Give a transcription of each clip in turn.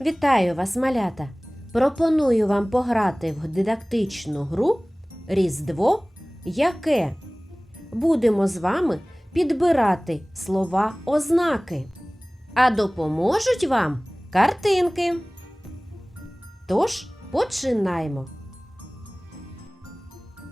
Вітаю вас, малята! Пропоную вам пограти в дидактичну гру Різдво яке. Будемо з вами підбирати слова ознаки. А допоможуть вам картинки. Тож починаємо.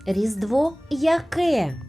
Різдво яке?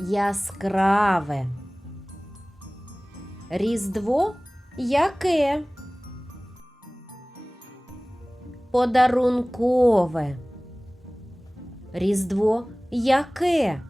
Яскраве. Різдво яке? Подарункове. Різдво яке?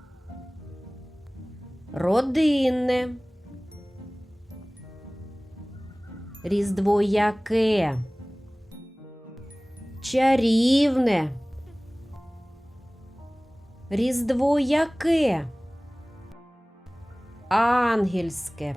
Родинне. Різдво яке? Чарівне. Різдво яке? Ангельське.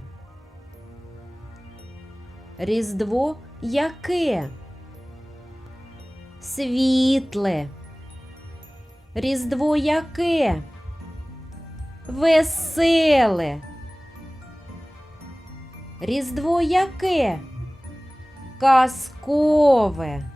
Різдво яке? Світле. Різдво яке? Веселе. Різдво яке? Казкове.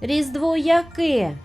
Різдво яке?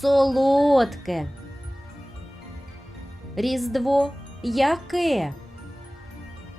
Солодке. Різдво яке?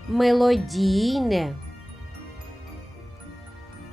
Мелодійне.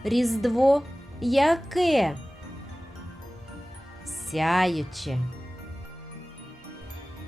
Різдво яке? Сяюче.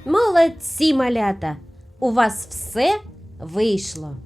Молодці, малята! У вас все вийшло.